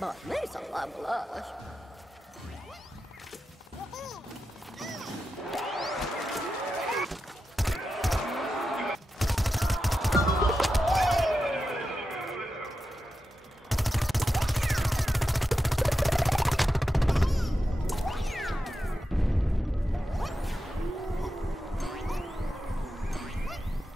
but these are lovely.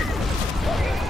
Action!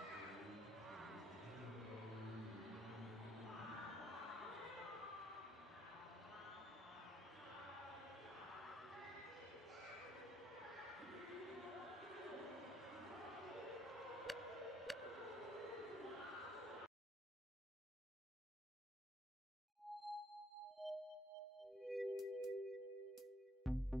Maar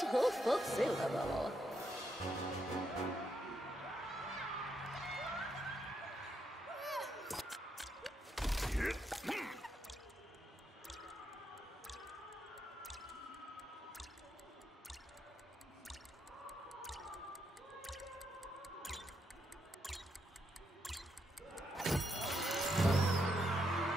Een boos hoofd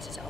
Sẽ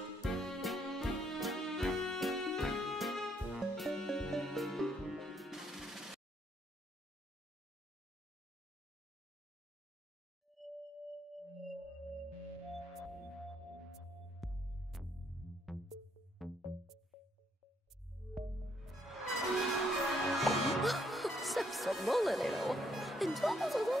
走走走。